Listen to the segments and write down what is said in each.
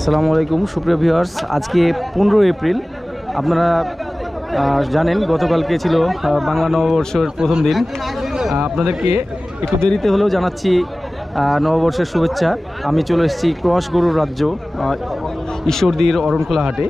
আসসালামু আলাইকুম, সুপ্রিয় ভিউয়ার্স। আজকে পনেরো এপ্রিল। আপনারা জানেন, গতকালকে ছিল বাংলা নববর্ষের প্রথম দিন। আপনাদেরকে একটু দেরিতে হলেও জানাচ্ছি নববর্ষের শুভেচ্ছা। আমি চলে এসেছি ক্রস গরুর রাজ্য ঈশ্বরদীর অরণখোলা হাটে।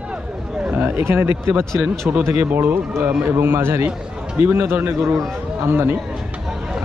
এখানে দেখতে পাচ্ছিলেন ছোট থেকে বড় এবং মাঝারি বিভিন্ন ধরনের গরুর আমদানি।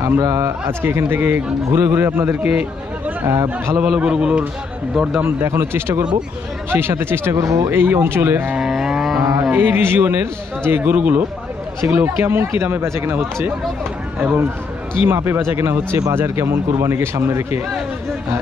আমরা আজকে এখান থেকে ঘুরে ঘুরে আপনাদেরকে ভালো ভালো গরুগুলোর দরদাম দেখানোর চেষ্টা করব। সেই সাথে চেষ্টা করব এই অঞ্চলের এই রিজিয়নের যে গরুগুলো, সেগুলো কেমন কী দামে বেচা কেনা হচ্ছে এবং কি মাপে বেচা কেনা হচ্ছে বাজার কেমন কুরবানিকে সামনে রেখে?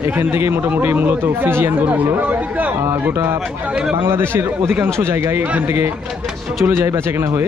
এখান থেকেই মোটামুটি মূলত ফ্রিজিয়ান গরুগুলো। গোটা বাংলাদেশের অধিকাংশ জায়গায় এখান থেকে চলে যায় বেচা কেনা হয়ে।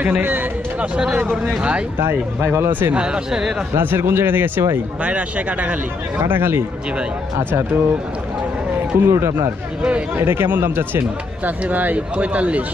এখানে তাই? ভাই ভালো আছেন? রাজশাহীর কোন জায়গা থেকে এসছে ভাই? ভাই রাজশাহী কাটাখালি। কাটাখালি? জি ভাই। আচ্ছা তো কোন গরুটা আপনার? এটা কেমন দাম চাচ্ছেন? চাষি ভাই পঁয়তাল্লিশ।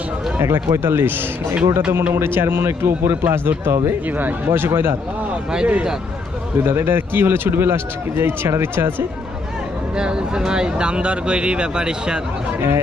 এক লাখ পঁয়তাল্লিশ। এই গরুটা তো মোটামুটি চার মনে একটু উপরে প্লাস ধরতে হবে। জি ভাই। বয়সে কয় দাঁত? ভাই দুই দাঁত। দুই দাঁত। এটা কি হলে ছুটবে লাস্ট যে ছাড়ার ইচ্ছা আছে? ভাই দাম দর কইরি ব্যাপার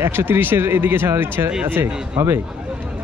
একশো তিরিশের এদিকে ছাড়ার ইচ্ছা আছে? হবে?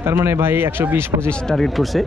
তার মানে ভাই একশো বিশ পঁচিশ টার্গেট করছে।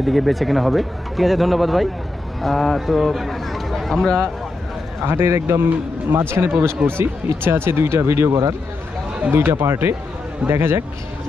এদিকে বেচে কেনা হবে। ঠিক আছে ধন্যবাদ ভাই। তো আমরা হাটের একদম মাঝখানে প্রবেশ করছি। ইচ্ছা আছে দুইটা ভিডিও করার, দুইটা পার্টে দেখা যাক,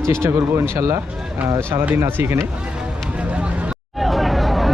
চেষ্টা করব ইনশাল্লাহ সারাদিন আছি এখানে।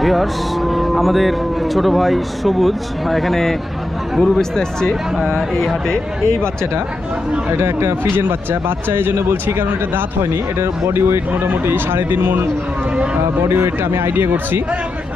ভিওর্স আমাদের ছোট ভাই সবুজ, এখানে গরু বেচতে আসছে এই হাটে। এই বাচ্চাটা, এটা একটা ফ্রিজেন বাচ্চা। বাচ্চা এই জন্য বলছি, কারণ এটা দাঁত হয়নি, এটার বডি ওয়েট মোটামুটি সাড়ে তিন মন বডি ওয়েটটা আমি আইডিয়া করছি।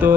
তো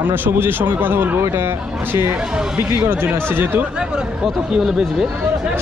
আমরা সবুজের সঙ্গে কথা বলব এটা সে বিক্রি করার জন্য আসছে যেহেতু। কত কি হলে বেচবে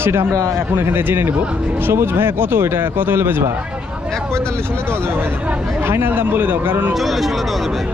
সেটা আমরা এখন এখানে জেনে নেব। সবুজ ভাইয়া কত এটা কত হলে বেচবা? ফাইনাল দাম বলে দাও কারণ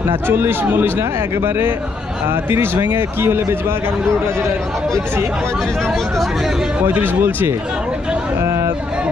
না চল্লিশ মল্লিশ না একেবারে তিরিশ ভেঙে কি হলে বেচবা কারণ গরুটা যেটা দেখছি পঁয়ত্রিশ বলছে।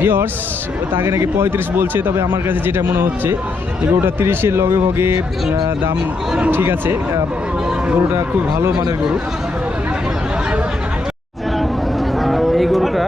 ভিওর্স তাকে নাকি পঁয়ত্রিশ বলছে, তবে আমার কাছে যেটা মনে হচ্ছে যে গরুটা তিরিশের লগে ভগে দাম ঠিক আছে। গরুটা খুব ভালো মানের গরু। এই গরুটা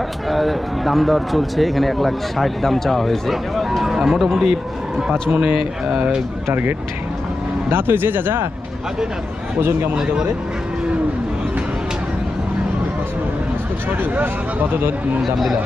দাম দর চলছে, এখানে এক লাখ ষাট দাম চাওয়া হয়েছে। মোটামুটি পাঁচ মনে টার্গেট দাঁত হয়েছে চাচা? ওজন কেমন হতে পারে? কত দাম দিলা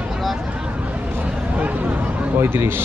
পঁয়ত্রিশ,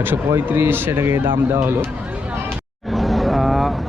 একশো পঁয়ত্রিশ সেটাকে দাম দেওয়া হলো।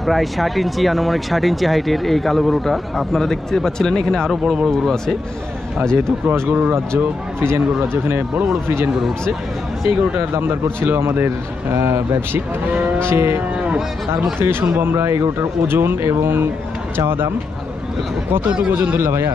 প্রায় ষাট ইঞ্চি, আনুমানিক ষাট ইঞ্চি হাইটের এই কালো গরুটা। আপনারা দেখতে পাচ্ছিলেন, এখানে আরও বড় বড় গরু আছে। যেহেতু ক্রস গরুর রাজ্য, ফ্রিজেন গরুর রাজ্য, এখানে বড় বড় ফ্রিজেন গরু উঠছে। এই গরুটার দাম দর করছিল আমাদের ব্যবসায়িক। সে, তার মুখ থেকে শুনব আমরা এই গরুটার ওজন এবং চাওয়া দাম। কতটুকু ওজন ধরলা ভাইয়া?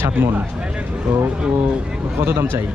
সাত মন। তো ও কত দাম চাই?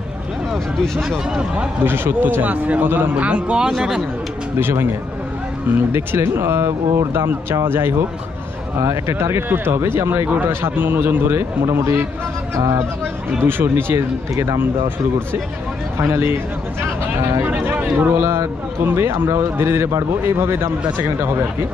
দুইশো সত্তর। দুশো সত্তর চাই। কত দাম বললেন? দুশো ভেঙে। দেখছিলেন ওর দাম চাওয়া যাই হোক। একটা টার্গেট করতে হবে যে আমরা এগুলোটা সাত মন ওজন ধরে মোটামুটি দুশোর নিচে থেকে দাম দেওয়া শুরু করছে। ফাইনালি গরুওয়ালা কমবে আমরাও ধীরে ধীরে বাড়বো। এইভাবে দাম বেচা কেনাটা হবে আর কি।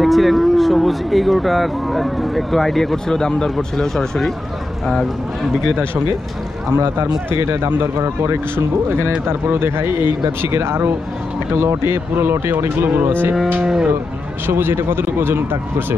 দেখছিলেন সবুজ এই গরুটার একটু আইডিয়া করছিল দাম দর করছিল সরাসরি বিক্রেতার সঙ্গে। আমরা তার মুখ থেকে এটা দাম দর করার পরে একটু শুনব। এখানে তারপরেও দেখাই এই ব্যবসায়িকের আরও একটা লটে পুরো লটে অনেকগুলো গরু আছে। তো সবুজ এটা কতটুকু ওজন তাক করছে?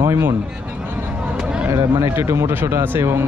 নয় মন। মানে একটু একটু মোটা সোটা আছে এবং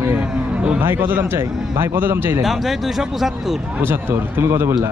ভাই কত দাম চাই? ভাই কত দাম চাইলেন? দাম চাই দুইশো পঁচাত্তর। পঁচাত্তর। তুমি কত বললা?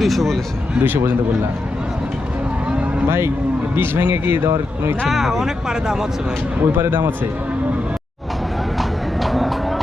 দুইশো বলেছে। দুইশো পর্যন্ত বললা ভাই বিষ ভেঙে কি দেওয়ার কোনো ইচ্ছা না অনেক পারে দাম হচ্ছে ভাই। ওই পারে দাম আছে।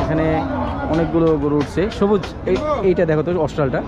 এখানে অনেকগুলো গরু উঠছে। সবুজ এই এইটা দেখো তো অস্ট্রালটা।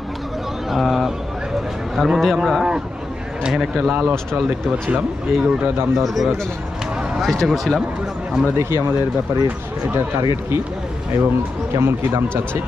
তার মধ্যে আমরা এখানে একটা লাল অস্ট্রাল দেখতে পাচ্ছিলাম। এই গরুটার দাম দেওয়ার করার চেষ্টা করছিলাম। আমরা দেখি আমাদের ব্যাপারের এটা টার্গেট কি এবং কেমন কি দাম চাচ্ছে।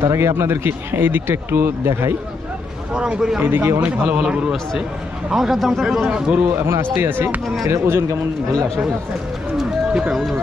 তার আগে আপনাদেরকে এই দিকটা একটু দেখাই। এইদিকে অনেক ভালো ভালো গরু আসছে। গরু এখন আসতেই আছে। এটার ওজন কেমন ধরলে আসে বুঝলি? ঠিক এমন হবে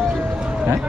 হ্যাঁ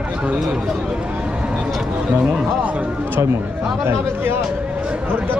ছয় মন। তাই?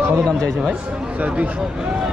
কত দাম চাইছে ভাই?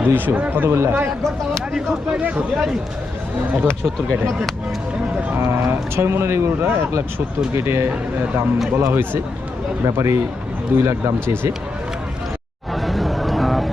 দুইশো। কত বললা? এক লাখ সত্তর কেটে। ছয় মনের এই গরুটা এক লাখ সত্তর কেটে দাম বলা হয়েছে। ব্যাপারী দুই লাখ দাম চেয়েছে।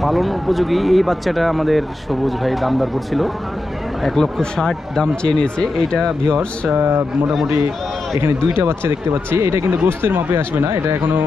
পালন উপযোগী, এই বাচ্চাটা আমাদের সবুজ ভাই দাম দর করছিল। এক লক্ষ ষাট দাম চেয়ে নিয়েছে। এইটা ভিওর্স মোটামুটি এখানে দুইটা বাচ্চা দেখতে পাচ্ছি। এটা কিন্তু গোস্তের মাপে আসবে না, এটা এখনও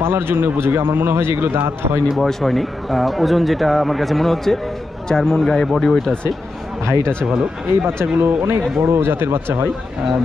পালার জন্য উপযোগী। আমার মনে হয় যে এগুলো দাঁত হয়নি, বয়স হয়নি। ওজন যেটা আমার কাছে মনে হচ্ছে, চার মন গায়ে বডি ওয়েট আছে হাইট আছে ভালো। এই বাচ্চাগুলো অনেক বড় জাতের বাচ্চা হয়।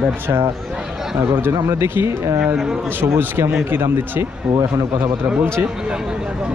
ব্যবসা করার জন্য আমরা দেখি সবুজ কেমন কী দাম দিচ্ছে, ও এখনও কথাবার্তা বলছে।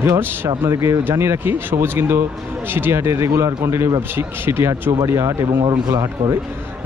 ভিওর্স আপনাদেরকে জানিয়ে রাখি, সবুজ কিন্তু সিটিহাটের রেগুলার কন্টিনিউ ব্যবসায়িক, সিটিহাট চৌবাড়িয়া হাট এবং অরণখোলা হাট করে,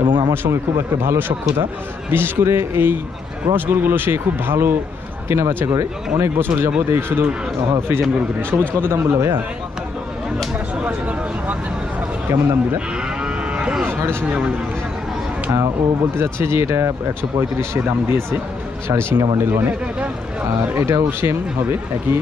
এবং আমার সঙ্গে খুব একটা ভালো সক্ষতা বিশেষ করে এই ক্রস গরুগুলো সে খুব ভালো কেনা বেচা করে। অনেক বছর যাবৎ এই শুধু ফ্রিজ ফ্রিজেন গরু কিনে। সবুজ কত দাম বলল ভাইয়া? কেমন দাম দিলা? সাড়ে ও বলতে চাচ্ছে যে এটা একশো পঁয়ত্রিশে দাম দিয়েছে সাড়ে সিঙ্গা মান্ডেল মানে আর এটাও সেম হবে, একই।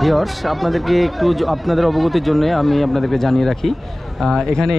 ভিওর্স আপনাদেরকে একটু আপনাদের অবগতির জন্য আমি আপনাদেরকে জানিয়ে রাখি এখানে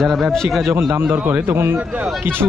যারা ব্যবসায়িকরা যখন দাম দর করে, তখন কিছু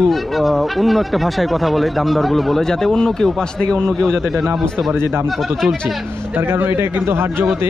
অন্য একটা ভাষায় কথা বলে, দাম দরগুলো বলে, যাতে অন্য কেউ, পাশ থেকে অন্য কেউ যাতে এটা না বুঝতে পারে যে দাম কত চলছে। তার কারণ এটা কিন্তু হাট জগতে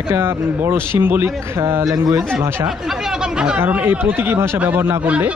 একটা বড় সিম্বলিক ল্যাঙ্গুয়েজ ভাষা। কারণ এই প্রতীকী ভাষা ব্যবহার না করলে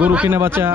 গরু কেনা বাচ্চা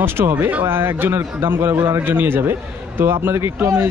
নষ্ট হবে। একজনের দাম করা গরু আরেকজন নিয়ে যাবে। তো আপনাদেরকে একটু আমি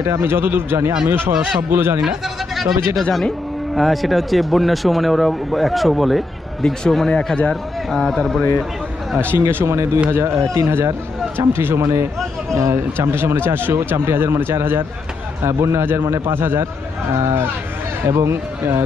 এটা আমি যতদূর জানি, আমিও সবগুলো জানি না। তবে যেটা জানি সেটা হচ্ছে বন্যা শো মানে ওরা একশো বলে দিগশো মানে এক হাজার তারপরে সিংহে শো মানে দুই হাজার তিন হাজার, চামঠি শো মানে চামঠি শো মানে চারশো, চামঠি হাজার মানে চার হাজার বন্যা হাজার মানে পাঁচ হাজার এবং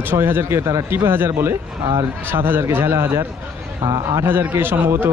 ছয় হাজারকে তারা টিপা হাজার বলে, আর সাত হাজারকে ঝালা হাজার আট হাজারকে সম্ভবত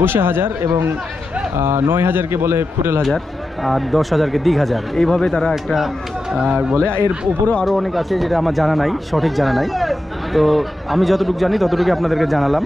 বসে হাজার এবং নয় হাজারকে বলে খুটেল হাজার, আর দশ হাজারকে দিঘ হাজার। এইভাবে তারা একটা বলে। এর উপরেও আরও অনেক আছে যেটা আমার জানা নাই, সঠিক জানা নাই। তো আমি যতটুকু জানি ততটুকু আপনাদেরকে জানালাম।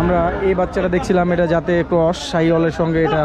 আমরা এই বাচ্চাটা দেখছিলাম, এটা যাতে ক্রস, সাইওয়ালের সঙ্গে এটা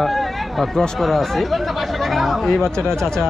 ক্রস করা আছে। এই বাচ্চাটা চাচা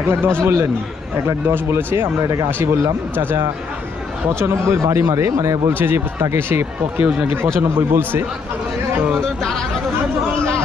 এক লাখ দশ বললেন। এক লাখ দশ বলেছে, আমরা এটাকে আশি বললাম। চাচা পঁচানব্বইয়ের বাড়ি মারে মানে বলছে যে তাকে সে কেউ নাকি পঁচানব্বই বলছে। তো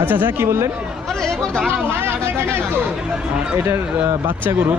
আচ্ছা আচ্ছা কী বললেন? এটার বাচ্চা গরু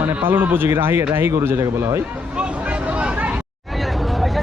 মানে পালন উপযোগী, রাহি রাহি গরু যেটাকে বলা হয়।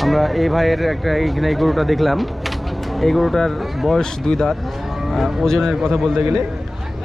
আমরা এই ভাইয়ের একটা এই গরুটা দেখলাম। এই গরুটার বয়স দুই দাঁত। ওজনের কথা বলতে গেলে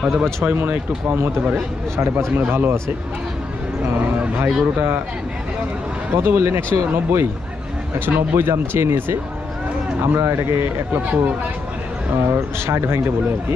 হয়তো বা ছয় মনে একটু কম হতে পারে সাড়ে পাঁচ মনে ভালো আছে। ভাই গরুটা কত বললেন? একশো নব্বই? একশো নব্বই দাম চেয়ে নিয়েছে। আমরা এটাকে এক লক্ষ ষাট ভাঙতে বলে আর কি।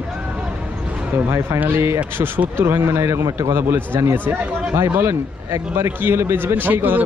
তো ভাই ফাইনালি একশো সত্তর ভাঙবে না এরকম একটা কথা বলেছে জানিয়েছে। ভাই বলেন একবারে কি হলে বেচবেন? সেই কথা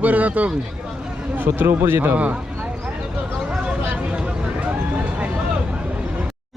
সত্তরের উপর যেতে হবে হ্যাঁ। আহ,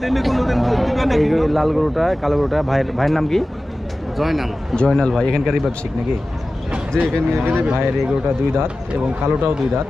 এই লাল গরুটা কালো গরুটা ভাইয়ের ভাইয়ের নাম কি? জয় নাম জয়নাল ভাই এখানকারই ব্যবসায়িক নাকি? যে এখানে ভাইয়ের এই গরুটা দুই দাঁত এবং কালোটাও দুই দাঁত।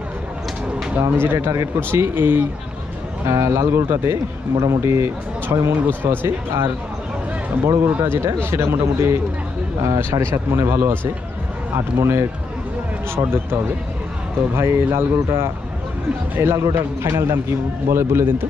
তো আমি যেটা টার্গেট করছি এই লাল গরুটাতে মোটামুটি ছয় মন গোস্ত আছে আর বড় গরুটা যেটা সেটা মোটামুটি সাড়ে সাত মনে ভালো আছে। আট মনের শর্ট দেখতে হবে। তো ভাই এই লাল গরুটা এই লাল গরুটার ফাইনাল দাম কি বলে বলে দিন তো?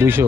দুইশো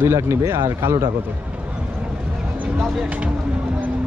দুই লাখ নিবে আর কালোটা কত?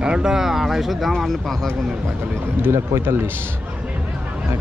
কালোটা আড়াইশো দাম আপনি পাঁচ কমে পঁয়তাল্লিশ দুই লাখ পঁয়তাল্লিশ।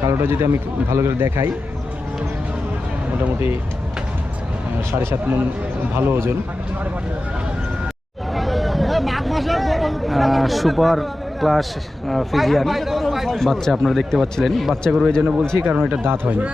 কালোটা যদি আমি ভালো করে দেখাই মোটামুটি সাড়ে সাত মন ভালো ওজন। সুপার ক্লাস ফিজিয়ান বাচ্চা আপনারা দেখতে পাচ্ছিলেন। বাচ্চা গরু এই জন্য বলছি কারণ এটা দাঁত হয়নি।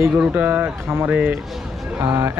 এই গরুটা খামারে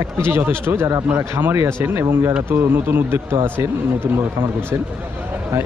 এক পিচি যথেষ্ট। যারা আপনারা খামারি আছেন এবং যারা তো নতুন উদ্যোক্তা আছেন, নতুনভাবে খামার করছেন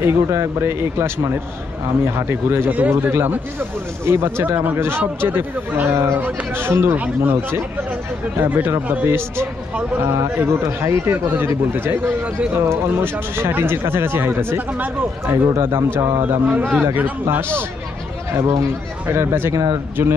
এই গরুটা একবারে এ ক্লাস মানের। আমি হাটে ঘুরে যত গরু দেখলাম, এই বাচ্চাটা আমার কাছে সবচেয়ে সুন্দর মনে হচ্ছে। বেটার অফ দ্য বেস্ট এই গরুটার হাইটের কথা যদি বলতে চাই, তো অলমোস্ট ষাট ইঞ্চির কাছাকাছি হাইট আছে। এই গরুটার দাম চাওয়া দাম দুই লাখের প্লাস এবং এটার বেচা কেনার জন্য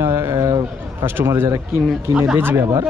কাস্টমার যারা কিন কিনে বেচবে আবার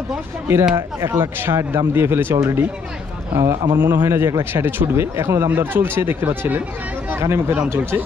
এরা এক লাখ ষাট দাম দিয়ে ফেলেছে অলরেডি আমার মনে হয় না যে এক লাখ ষাটে ছুটবে। এখনও দাম দর চলছে দেখতে পাচ্ছিলেন কানে মুখে দাম চলছে।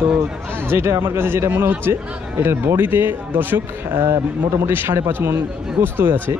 তো যেটা আমার কাছে যেটা মনে হচ্ছে এটার বডিতে দর্শক মোটামুটি সাড়ে পাঁচ মন গোস্ত হয়ে আছে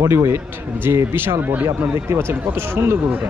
বডি ওয়েট যে বিশাল বডি আপনারা দেখতে পাচ্ছেন কত সুন্দর গরুটা।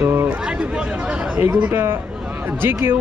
তো এই গরুটা যে কেউ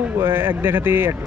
এক দেখাতে এক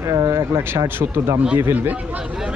এক লাখ ষাট সত্তর দাম দিয়ে ফেলবে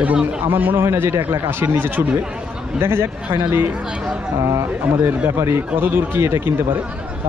এবং আমার মনে হয় না যে এটা এক লাখ আশির নিচে ছুটবে। দেখা যাক ফাইনালি আমাদের ব্যাপারী কত দূর কি এটা কিনতে পারে।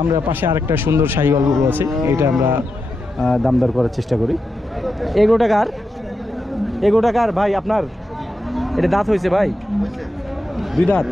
আমরা পাশে আরেকটা সুন্দর শাহিওয়াল গরু আছে এটা আমরা আহ, দাম দর করার চেষ্টা করি। এগারো টাকার এগারো টাকার ভাই আপনার? এটা দাঁত হয়েছে ভাই? দুই দাঁত?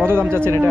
কত দাম চাচ্ছেন এটা?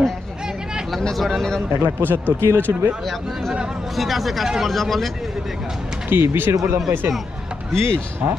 এক লাখ পঁচাত্তর। কি হলে ছুটবে? ঠিক আছে কাস্টমার যা বলে। কি বিশের উপর দাম পাইছেন? বিশ? হ্যাঁ?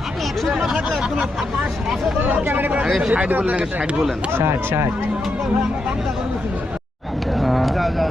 ষাট বলেন ষাট বলেন। ষাট ষাট।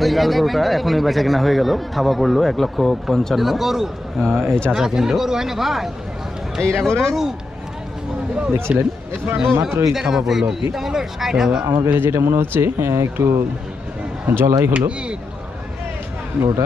এই লাল গরুটা এখনই বেচা কেনা হয়ে গেল। থাবা পড়ল এক লক্ষ পঞ্চান্ন। এই চাচা কিনলো। দেখছিলেন? মাত্রই থাবা পড়ল আর কি। তো আমার কাছে যেটা মনে হচ্ছে একটু জলাই হলো। গরুটা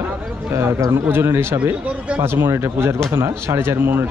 কারণ ওজনের হিসাবে পাঁচ মন এটা পূজার কথা না, সাড়ে চার মনের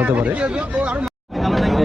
হতে পারে।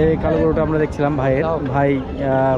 এই কালো গরুটা আমরা দেখছিলাম ভাইয়ের। ভাই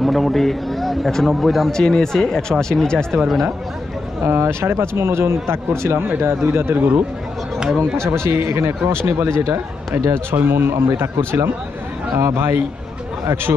মোটামুটি একশো নব্বই দাম চেয়ে নিয়েছে, একশো আশির নিচে আসতে পারবে না। সাড়ে পাঁচ মন ওজন তাক করছিলাম, এটা দুই দাঁতের গরু। এবং পাশাপাশি এখানে ক্রস নেপালে যেটা, এটা ছয় মন আমরা তাক করছিলাম। ভাই একশো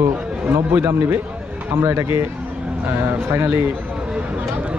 নব্বই দাম নেবে। আমরা এটাকে ফাইনালি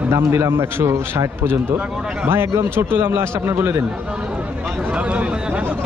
দাম দিলাম একশো ষাট পর্যন্ত। ভাই, একদম ছোট্ট দাম লাস্ট আপনার বলে দেন।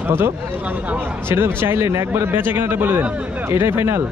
কত? সেটা তো চাইলেন, একবারে বেচা কেনাটা বলে দেন। এটাই ফাইনাল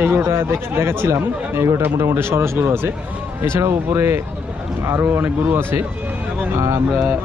এই গরুটা দেখ- দেখাচ্ছিলাম। এই গরুটা মোটামুটি সরস গরু আছে। এছাড়াও উপরে আরও অনেক গরু আছে। আমরা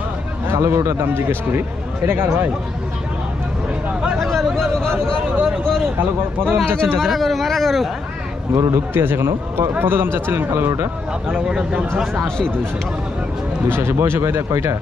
কালো গরুটার দাম জিজ্ঞেস করি। এটা কার ভাই? কালো কত দাম চাচ্ছেন চাচা? গরু ঢুকতে আছে এখনও? কত দাম চাচ্ছিলেন কালো গরুটা? কালো গোটার দাম হচ্ছে আশি দুইশো। দুইশো আশি। বয়স কয়টা? কয়টা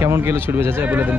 কেমন কিলো ছুটবে চাচা বলে দেন।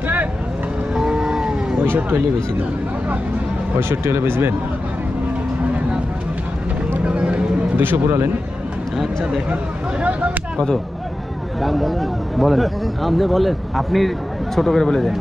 পঁয়ষট্টি হলে বেশি দাম পঁয়ষট্টি হলে বেচবেন? দুশো পুরালেন? আচ্ছা দেখেন। কত? দাম বলেন। বলেন। আপনি বলেন। আপনি ছোট করে বলে দেন।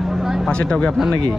পাশেরটাও কি আপনার নাকি?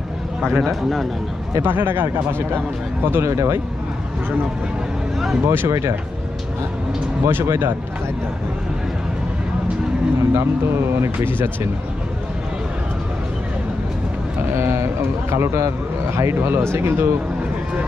পাখড়াটা না না না। এই পাখড়াটা কার? পাশেরটা। কত এটা ভাই? বয়স কয়টা? বয়স কয় দাঁত? দাম তো অনেক বেশি যাচ্ছেন কালোটার হাইট ভালো আছে কিন্তু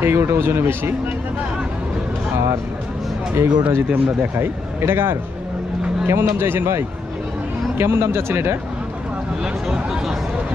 এই গরুটা ওজনে বেশি। আর এই গরুটা যদি আমরা দেখাই এটা কার? কেমন দাম চাইছেন ভাই? কেমন দাম চাচ্ছেন এটা?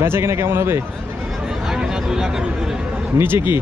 বেচা কিনা কেমন হবে? নিচে কি?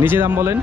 নিচে দাম বলেন।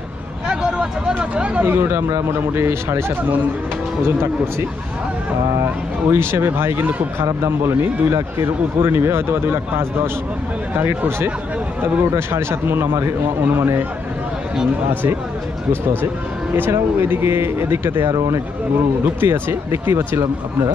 এই গরুটা আমরা মোটামুটি সাড়ে সাত মন ওজন তাক করছি। ওই হিসাবে ভাই কিন্তু খুব খারাপ দাম বলেনি। দুই লাখের উপরে নিবে হয়তো বা দুই লাখ পাঁচ দশ টার্গেট করছে। তবে গরুটা সাড়ে সাত মন আমার অনুমানে আছে গ্রস্ত আছে। এছাড়াও এদিকে এদিকটাতে আরও অনেক গরু ঢুকতেই আছে। দেখতেই পাচ্ছিলাম আপনারা।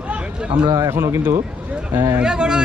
আমরা এখনও কিন্তু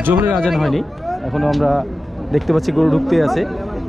জোহরের আজান হয়নি। এখনও আমরা দেখতে পাচ্ছি গরু ঢুকতেই আছে।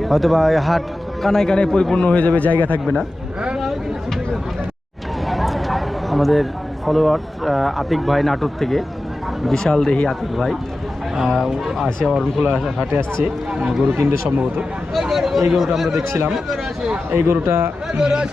হয়তো বা এই হাট কানায় কানায় পরিপূর্ণ হয়ে যাবে, জায়গা থাকবে না। আমাদের ফলোয়ার আতিক ভাই নাটোর থেকে, বিশাল দেহি আতিক ভাই। আসে অরণখোলা হাটে আসছে গরু কিনতে সম্ভবত। এই গরুটা আমরা দেখছিলাম। এই গরুটা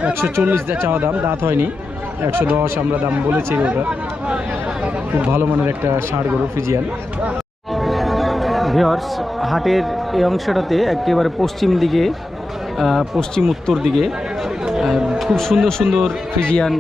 একশো চল্লিশ চাওয়া দাম, দাঁত হয়নি। একশো দশ আমরা দাম বলেছি গরুটা খুব ভালো মানের একটা ষাঁড় গরু, ফিজিয়ান। ভিওর্স হাটের এই অংশটাতে একেবারে পশ্চিম দিকে পশ্চিম উত্তর দিকে খুব সুন্দর সুন্দর ফ্রিজিয়ান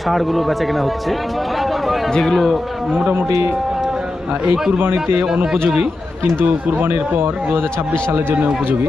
সারগুলো বেচা কেনা হচ্ছে যেগুলো মোটামুটি এই কুরবানিতে অনুপযোগী কিন্তু কুরবানির পর দু হাজার ছাব্বিশ সালের জন্য উপযোগী।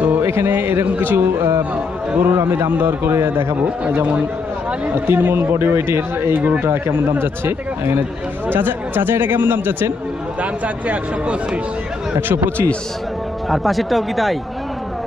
তো এখানে এরকম কিছু গরুর আমি দাম দর করে দেখাবো যেমন তিন মন বডি ওয়েটের এই গরুটা কেমন দাম যাচ্ছে এখানে চাচা চাচা এটা কেমন দাম চাচ্ছেন? দাম চাচ্ছে একশো পঁচিশ। একশো পঁচিশ। আর পাশেরটাও কি তাই?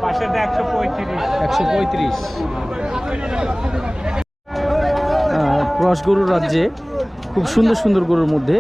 পাশেটা একশো পঁয়ত্রিশ। একশো পঁয়ত্রিশ। ক্রস গরুর রাজ্যে খুব সুন্দর সুন্দর গরুর মধ্যে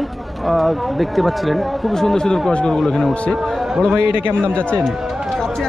দেখতে পাচ্ছিলেন খুব সুন্দর সুন্দর ক্রস গরুগুলো এখানে উঠছে। বড় ভাই এটা কেমন দাম চাচ্ছেন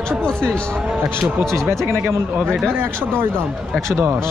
একশো পঁচিশ। কেমন হবে এটা? একশো দশ দাম। একশো দশ।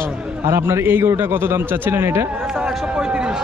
আর আপনার এই গরুটা কত দাম চাচ্ছিলেন এটা? একশো পঁয়ত্রিশ।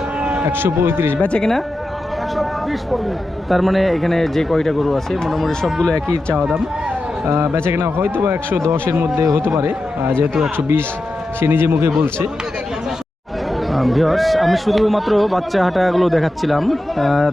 একশো পঁয়ত্রিশ। বেচা কেনা? একশো বিশ পড়বে। তার মানে এখানে যে কয়টা গরু আছে মোটামুটি সবগুলো একই চাওয়া দাম। বেচা কেনা হয়তো বা একশো দশের মধ্যে হতে পারে। যেহেতু একশো বিশ সে নিজে মুখে বলছে। ভিওর্স আমি শুধুমাত্র বাচ্চা হাঁটাগুলো দেখাচ্ছিলাম।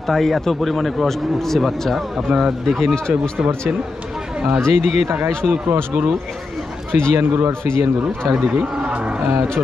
তাই এত পরিমাণে ক্রস উঠছে বাচ্চা। আপনারা দেখে নিশ্চয়ই বুঝতে পারছেন। যেই দিকেই তাকায় শুধু ক্রস গরু, ফ্রিজিয়ান গরু আর ফ্রিজিয়ান গরু চারিদিকেই।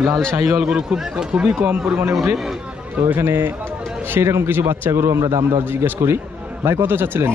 লাল শাহিওয়াল গরু খুব, খুবই কম পরিমাণে ওঠে। তো এখানে সেই রকম কিছু বাচ্চা গরু আমরা দাম দর জিজ্ঞেস করি। ভাই, কত চাচ্ছিলেন?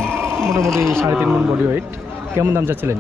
মোটামুটি সাড়ে তিন মন বডি ওয়েট কেমন দাম চাচ্ছিলেন?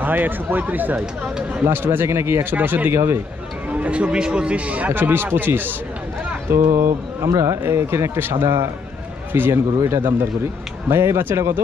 ভাই একশো পঁয়ত্রিশ চাই। লাস্ট বেচা কিনা কি একশো দশের দিকে হবে? একশো বিশ পঁচিশ। একশো বিশ পঁচিশ। তো আমরা এখানে একটা সাদা ফিজিয়ান গরু এটা দামদার করি। ভাইয়া এই বাচ্চাটা কত?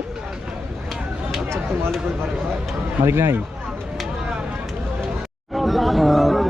মালিক নাই?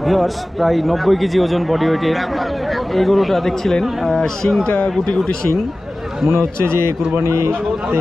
ভিওয়ার্স প্রায় নব্বই কেজি ওজন বডি ওয়েটের এই গরুটা দেখছিলেন শিংটা গুটি গুটি শিং। মনে হচ্ছে যে কুরবানিতে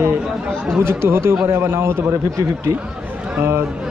উপযুক্ত হতেও পারে আবার নাও হতে পারে ফিফটি ফিফটি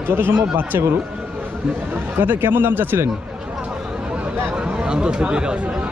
যত সম্ভব বাচ্চা গরু। কত কেমন দাম চাচ্ছিলেন?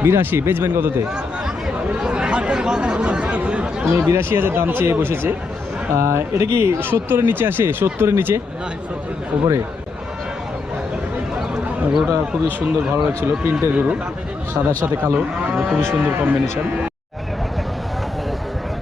বিরাশি বেচবেন কততে? আমি বিরাশি হাজার দাম চেয়ে বসেছে। এটা কি সত্তরের নিচে আসে? সত্তরের নিচে? উপরে গরুটা খুবই সুন্দর ভালো লাগছিল। প্রিন্টের গরু সাদার সাথে কালো। খুবই সুন্দর কম্বিনেশন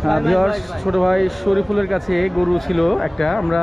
ভিওর্স ছোট ভাই শরীফুলের কাছে গরু ছিল একটা। আমরা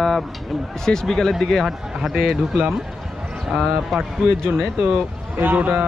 শেষ বিকালের দিকে হাট হাটে ঢুকলাম পার্ট টু এর জন্যে। তো এই গরুটা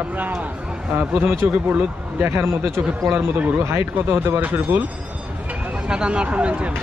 প্রথমে চোখে পড়ল দেখার মতো চোখে পড়ার মতো গরু। হাইট কত হতে পারে শরীফুল?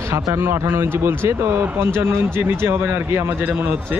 সাতান্ন আঠান্ন ইঞ্চি বলছে তো পঞ্চান্ন ইঞ্চি নিচে হবে না আর কি আমার যেটা মনে হচ্ছে।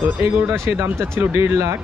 তো এই গরুটা সে দাম চাচ্ছিল দেড় লাখ।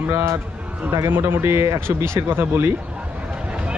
আমরা তাকে মোটামুটি একশো বিশের কথা বলি।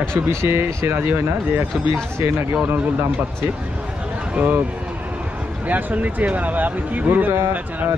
একশো বিশে সে রাজি হয় না যে একশো বিশ সে নাকি অনর্গল দাম পাচ্ছে। তো গরুটা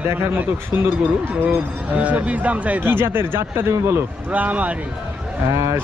দেখার মতো সুন্দর গরু তো বিশ দাম চাই কি জাতের? জাতটা তুমি বলো।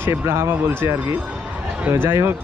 সে ব্রাহ্মা বলছে আর কি। তো যাই হোক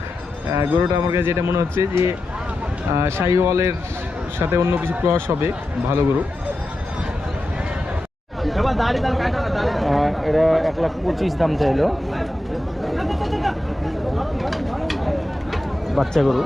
গরুটা আমার কাছে যেটা মনে হচ্ছে যে শাহিওয়ালের সাথে অন্য কিছু ক্রস হবে ভালো গরু। এটা এক লাখ পঁচিশ দাম চাইলো। বাচ্চা গরু।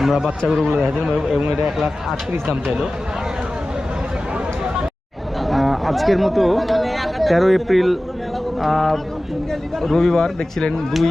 আমরা বাচ্চা গরুগুলো দেখাচ্ছিলাম এবং এটা এক লাখ আটত্রিশ দাম চাইলো। আজকের মতো তেরো এপ্রিল রবিবার দেখছিলেন দুই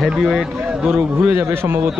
হেভিওয়েট গরু ঘুরে যাবে সম্ভবত।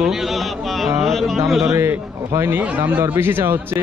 দাম দরে হয়নি, দাম দর বেশি চাওয়া হচ্ছে।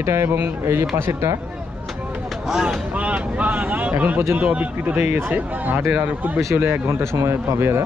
এটা এবং এই যে পাশেরটা এখন পর্যন্ত অবিকৃত থেকে গেছে। হাটের আর খুব বেশি হলে এক ঘণ্টা সময় পাবে এরা।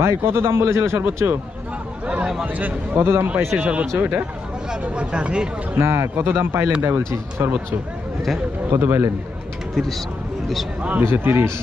ভাই কত দাম বলেছিল সর্বোচ্চ? কত দাম পাইছে সর্বোচ্চ এটা? না কত দাম পাইলেন তাই বলছি সর্বোচ্চ। এটা? কত পাইলেন? তিরিশ দুশো তিরিশ।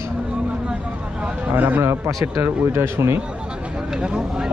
আর আমরা পাশেরটার ওইটা শুনি।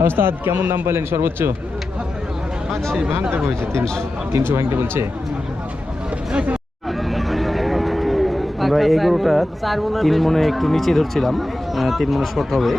ওস্তাদ কেমন দাম পাইলেন সর্বোচ্চ? ভাঙতে তিনশো। তিনশো ভাঙতে বলছে? আমরা এই গরুটা তিন মনে একটু নিচে ধরছিলাম তিন মনে শর্ট হবে।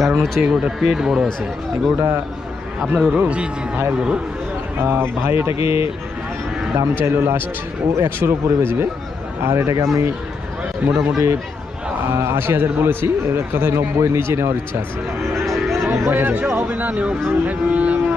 কারণ হচ্ছে এই গরুটার পেট বড় আছে। এই গরুটা আপনার গরু? ভাইয়ের গরু। ভাই এটাকে দাম চাইলো লাস্ট ও একশোর উপরে বেচবে। আর এটাকে আমি মোটামুটি আশি হাজার বলেছি। এর এক কথায় নব্বই নিচে নেওয়ার ইচ্ছা আছে।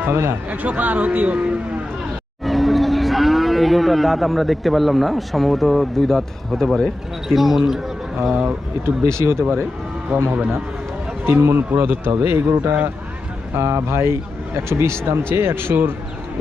হবে না এই গরুটার দাঁত আমরা দেখতে পারলাম না। সম্ভবত দুই দাঁত হতে পারে। তিন মন একটু বেশি হতে পারে কম হবে না। তিন মন পুরো ধরতে হবে। এই গরুটা ভাই একশো বিশ দাম চেয়ে একশোর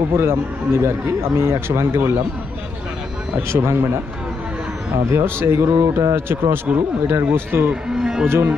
উপরে দাম নেবে আর কি। আমি একশো ভাঙতে বললাম। একশো ভাঙবে না। ভিওর্স এই গরুটা হচ্ছে ক্রস গরু। এটার গোস্ত ওজন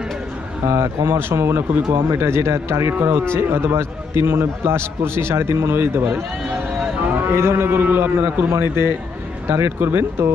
কমার সম্ভাবনা খুবই কম। এটা যেটা টার্গেট করা হচ্ছে হয়তো বা তিন মনে প্লাস করছি, সাড়ে তিন মন হয়ে যেতে পারে। এই ধরনের গরুগুলো আপনারা কুরবানিতে টার্গেট করবেন, তো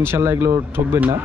ইনশাল্লাহ এগুলো ঠকবেন না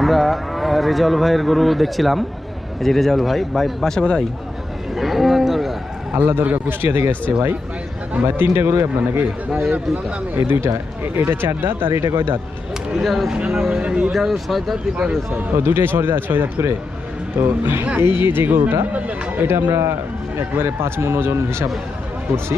আমরা আহ, রেজাউল ভাইয়ের গরু দেখছিলাম। এই যে রেজাউল ভাই ভাই বাসা কোথায়? আল্লাহ দরগা। কুষ্টিয়া থেকে এসছে ভাই। ভাই তিনটা গরুই আপনার নাকি? এই দুইটা। এটা চার দাঁত আর এটা কয় দাঁত? ও দুইটাই ছয় দাঁত ছয় দাঁত করে। তো এই যে যে গরুটা এটা আমরা একবারে পাঁচ মন ওজন হিসাব করছি।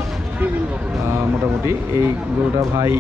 মোটামুটি এই গরুটা ভাই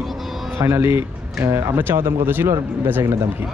ফাইনালি আপনার চাওয়া দাম কত ছিল আর বেচা কেনার দাম কি?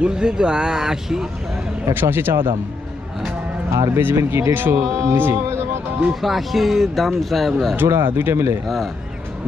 বলছি তো আশি। একশো আশি চাওয়া দাম। আর বেচবেন কি দেড়শো নিচে? দুশো আশি দাম চাই আমরা। জোড়া দুইটা মিলে? হ্যাঁ।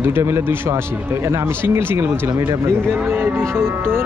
দুইটা মিলে দুইশো আশি। তো এখানে আমি সিঙ্গেল সিঙ্গেল বলছিলাম এটা আপনার সিঙ্গেল এডি সত্তর।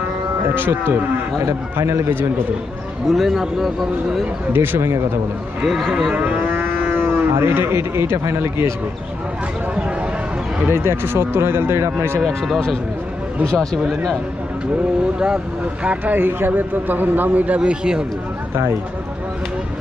এক সত্তর। এটা ফাইনালে বেচবেন কত? বললেন আপনারা কত দেবেন দেড়শো ভেঙে কথা বলেন। দেড়শো আর এটা- এইটা ফাইনালে কি আসবে? এটা যদি একশো সত্তর হয় তাহলে তো এটা আপনার হিসাবে একশো দশ আসবে। দুশো আশি বললেন না? ওটা কাটা হিসাবে তো তখন দাম এটা বেশি হবে। তাই?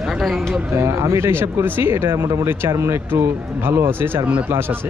কাটা হিসাব আমি এটা হিসাব করেছি এটা মোটামুটি চার মনে একটু ভালো আছে চার মনে প্লাস আছে।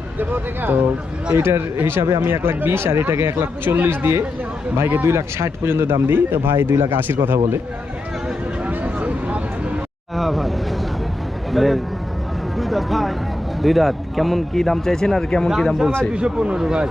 তো এইটার হিসাবে আমি এক লাখ বিশ আর এটাকে এক লাখ চল্লিশ দিয়ে ভাইকে দুই লাখ ষাট পর্যন্ত দাম দিই তো ভাই দুই লাখ আশির কথা বলে। হ্যাঁ ভাই। দুই দাঁত। কেমন কি দাম চাইছেন আর কেমন কি দাম বলছে? দুশো পনেরো ভাই।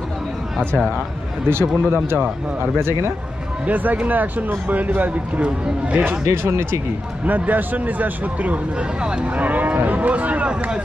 আচ্ছা দুইশো পনেরো দাম চাওয়া। আর বেচে কিনা? বেচা কিনা একশো নব্বই হলে বিক্রি হবে। দেড়শো দেড়শোর নিচে কি? না দেড়শোর নিচে আর সত্তর হবে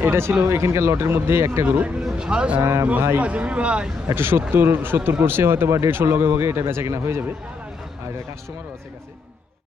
এটা ছিল এখানকার লটের মধ্যেই একটা গরু ভাই একশো সত্তর সত্তর করছে হয়তো বা দেড়শোর লগে ভগে এটা বেচা কিনা হয়ে যাবে। আর এটা কাস্টমারও আছে কাছে।